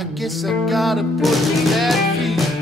I guess I gotta put that feet.